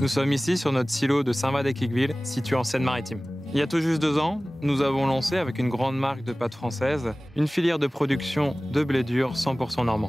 Nous sommes ici sur notre silo de Saint-Va-des-Quiqueville, situé en Seine-Maritime. Il y a tout juste deux ans, nous avons lancé avec une grande marque de pâtes françaises une filière de production de blé dur 100% normand.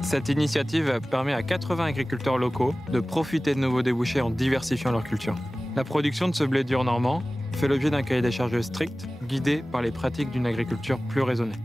Cette initiative permet à 80 agriculteurs locaux de profiter de nouveaux débouchés en diversifiant leur culture. La production de ce blé dur normand fait l'objet d'un cahier des charges strict, guidé par les pratiques d'une agriculture plus raisonnée.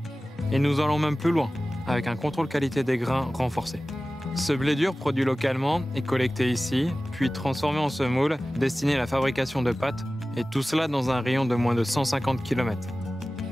Et nous allons même plus loin, avec un contrôle qualité des grains renforcé. Ce blé dur produit localement est collecté ici, puis transformé en semoule destiné à la fabrication de pâtes, et tout cela dans un rayon de moins de 150 km.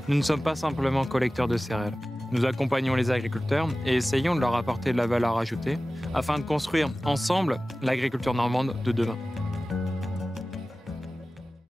Nous ne sommes pas simplement collecteurs de céréales. Nous accompagnons les agriculteurs et essayons de leur apporter de la valeur ajoutée afin de construire ensemble l'agriculture normande de demain.